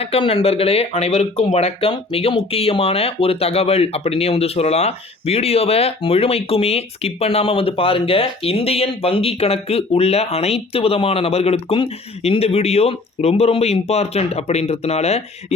வணக்கம் நண்பர்களே அனைவருக்கும் வணக்கம். மிக முக்கியமான ஒரு தகவல் அப்படின்னே வந்து சொல்லலாம். வீடியோவை முழுமைக்குமே ஸ்கிப் பண்ணாமல் வந்து பாருங்க. இந்தியன் வங்கி கணக்கு உள்ள அனைத்து விதமான நபர்களுக்கும் இந்த வீடியோ ரொம்ப ரொம்ப இம்பார்ட்டண்ட் அப்படின்றதுனால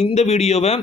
இந்த வீடியோவை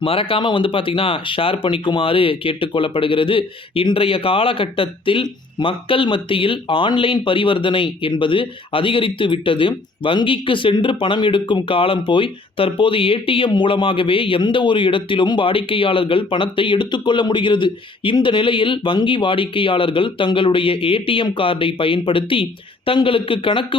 மறக்காமல் வந்து பார்த்திங்கன்னா ஷேர் பண்ணிக்குமாறு கேட்டுக்கொள்ளப்படுகிறது. இன்றைய காலகட்டத்தில் மக்கள் மத்தியில் ஆன்லைன் பரிவர்த்தனை என்பது அதிகரித்து விட்டது. வங்கிக்கு சென்று பணம் எடுக்கும் காலம் போய் தற்போது ஏடிஎம் மூலமாகவே எந்த ஒரு இடத்திலும் வாடிக்கையாளர்கள் பணத்தை எடுத்துக்கொள்ள முடிகிறது. இந்த நிலையில் வங்கி வாடிக்கையாளர்கள் தங்களுடைய ஏடிஎம் கார்டை பயன்படுத்தி தங்களுக்கு கணக்கு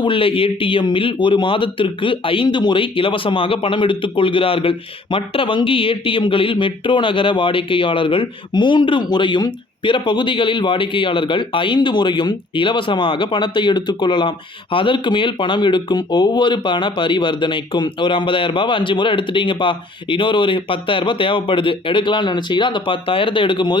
உள்ள ஏடிஎம்மில் ஒரு மாதத்திற்கு ஐந்து முறை இலவசமாக பணம் எடுத்துக்கொள்கிறார்கள் மற்ற வங்கி ஏடிஎம்களில் மெட்ரோ நகர வாடிக்கையாளர்கள் மூன்று முறையும் பிற பகுதிகளில் வாடிக்கையாளர்கள் ஐந்து முறையும் இலவசமாக பணத்தை எடுத்துக்கொள்ளலாம் அதற்கு மேல் பணம் எடுக்கும் ஒவ்வொரு பண பரிவர்த்தனைக்கும் ஒரு ஐம்பதாயிரம் ரூபாவை அஞ்சு முறை எடுத்துட்டீங்கப்பா. இன்னொரு ஒரு பத்தாயிரம் ரூபாய் தேவைப்படுது. எடுக்கலாம்னு நினச்சிங்கன்னா அந்த பத்தாயிரத்தை எடுக்கும்போது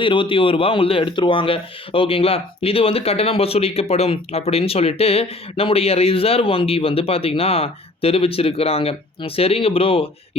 இருபத்தி ஒரு ரூபா உங்களுக்கு எடுத்துருவாங்க. ஓகேங்களா? இது வந்து கட்டணம் வசூலிக்கப்படும் அப்படின்னு சொல்லிட்டு நம்முடைய ரிசர்வ் வங்கி வந்து பார்த்திங்கன்னா தெரிவிச்சிருக்கிறாங்க. சரிங்க ப்ரோ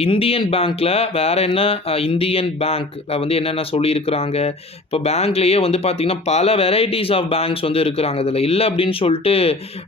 இந்தியன் பேங்க்கில் வேற என்ன இந்தியன் பேங்க் வந்து என்னென்ன சொல்லியிருக்கிறாங்க? இப்போ பேங்க்லேயே வந்து பார்த்திங்கன்னா பல வெரைட்டிஸ் ஆஃப் பேங்க்ஸ் வந்து இருக்கிறாங்க இதில். இல்லை அப்படின்னு சொல்லிட்டு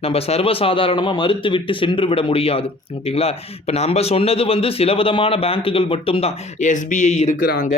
நம்ம சர்வசாதாரணமாக மறுத்து விட்டு சென்று விட முடியாது. ஓகேங்களா? இப்போ நம்ம சொன்னது வந்து சில விதமான பேங்க்குகள் மட்டும்தான். எஸ்பிஐ இருக்கிறாங்க.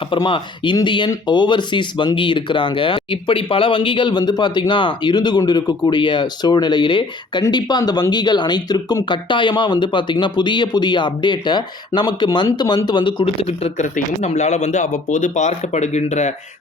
அப்புறமா இந்தியன் ஓவர்சீஸ் வங்கி இருக்கிறாங்க. இப்படி பல வங்கிகள் வந்து பார்த்திங்கன்னா இருந்து கொண்டிருக்கக்கூடிய சூழ்நிலையிலே கண்டிப்பாக அந்த வங்கிகள் அனைத்திற்கும் கட்டாயமாக வந்து பார்த்திங்கன்னா புதிய புதிய அப்டேட்டை நமக்கு மந்த் மந்த் வந்து கொடுத்துக்கிட்டு இருக்கிறதையும் நம்மளால் வந்து அவ்வப்போது பார்க்கப்படுகின்ற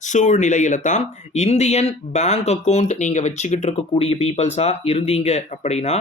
சூழ்நிலையில தான் இந்தியன் பேங்க் அக்கௌண்ட் நீங்கள் வச்சுக்கிட்டு இருக்கக்கூடிய பீப்புள்ஸாக இருந்தீங்க அப்படின்னா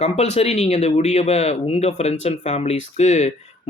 கம்பல்சரி நீங்கள் இந்த வீடியோவை உங்கள் ஃப்ரெண்ட்ஸ் அண்ட் ஃபேமிலிஸ்க்கு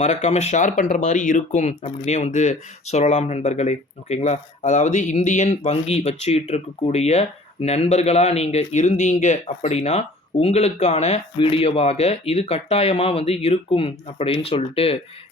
மறக்காமல் ஷேர் பண்ணுற மாதிரி இருக்கும் அப்படின்னே வந்து சொல்லலாம் நண்பர்களே. ஓகேங்களா அதாவது இந்தியன் வங்கி வச்சுக்கிட்டு இருக்கக்கூடிய நண்பர்களாக நீங்கள் இருந்தீங்க அப்படின்னா உங்களுக்கான வீடியோவாக இது கட்டாயமாக வந்து இருக்கும் அப்படின்னு சொல்லிட்டு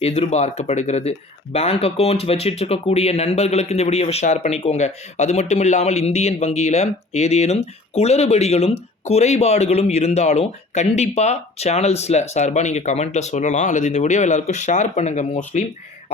எதிர்பார்க்கப்படுகிறது. பேங்க் அக்கௌண்ட் வச்சிட்டு இருக்கக்கூடிய நண்பர்களுக்கு இந்த வீடியோவை ஷேர் பண்ணிக்கோங்க. அது மட்டும் இல்லாமல் இந்தியன் வங்கியில் ஏதேனும் குளறுபடிகளும் குறைபாடுகளும் இருந்தாலும் கண்டிப்பாக சேனல்ஸில் சார்பாக நீங்கள் கமெண்ட்டில் சொல்லலாம். அல்லது இந்த வீடியோ எல்லாருக்கும் ஷேர் பண்ணுங்கள் மோஸ்ட்லி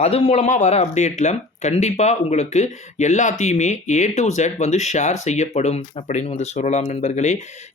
அது மூலமாக வர அப்டேட்டில் கண்டிப்பாக உங்களுக்கு எல்லாத்தையுமே ஏ டு ஜெட் வந்து ஷேர் செய்யப்படும் அப்படின்னு வந்து சொல்லலாம் நண்பர்களே.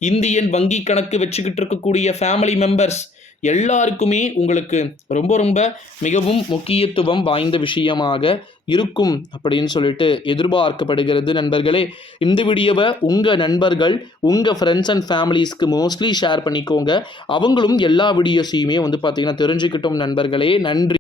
இந்தியன் வங்கி கணக்கு வச்சுக்கிட்டு இருக்கக்கூடிய ஃபேமிலி மெம்பர்ஸ் எல்லாருக்குமே உங்களுக்கு ரொம்ப ரொம்ப மிகவும் முக்கியத்துவம் வாய்ந்த விஷயமாக இருக்கும் அப்படின்னு சொல்லிட்டு எதிர்பார்க்கப்படுகிறது நண்பர்களே. இந்த வீடியோவை உங்கள் நண்பர்கள் உங்கள் ஃப்ரெண்ட்ஸ் அண்ட் ஃபேமிலிஸ்க்கு மோஸ்ட்லி ஷேர் பண்ணிக்கோங்க. அவங்களும் எல்லா வீடியோஸையுமே வந்து பார்த்திங்கன்னா தெரிஞ்சுக்கிட்டோம் நண்பர்களே. நன்றி.